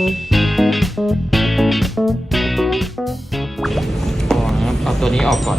อ๋อนะครับเอาตัวนี้ออกก่อน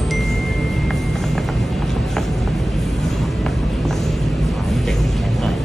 อ๋อมันจะแข็งหน่อย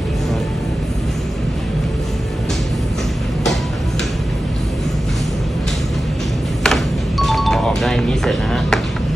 พอออกได้นี้เสร็จนะฮะ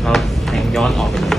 เราแทงย้อนออกไปเลย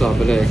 สอดไปเลย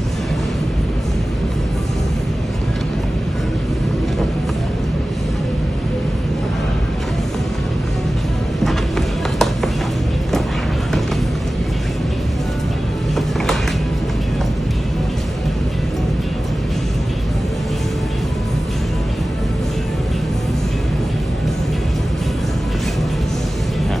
นะครับ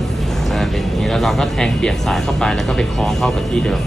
จะเป็นอย่างนี้แล้วเราก็แทงเปลี่ยนสายเข้าไปแล้วก็ไปคล้องเข้ากับที่เดิม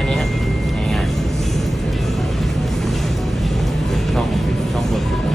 ค่นี้ครับง่ายๆช่องช่องบนสุดนี้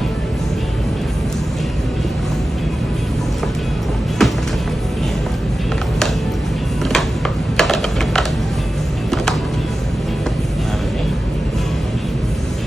มาแบบนี้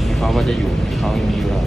นี่เขาก็จะอยู่เขาอย่างนี้อยู่แล้ว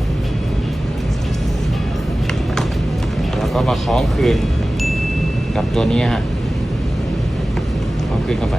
แล้วก็มาคล้องคืนกับตัวนี้ฮะคล้องคืนเข้าไป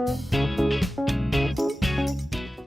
Música